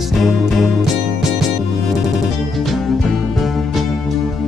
Sideburns.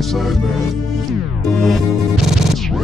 side man,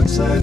side.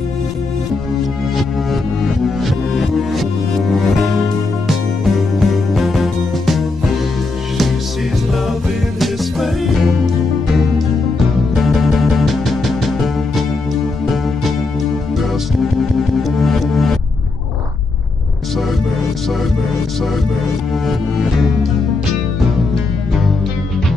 She sees love in his face.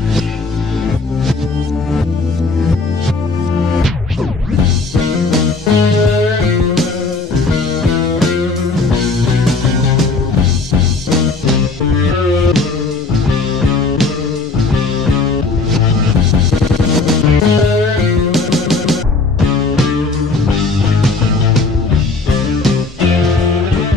Peace.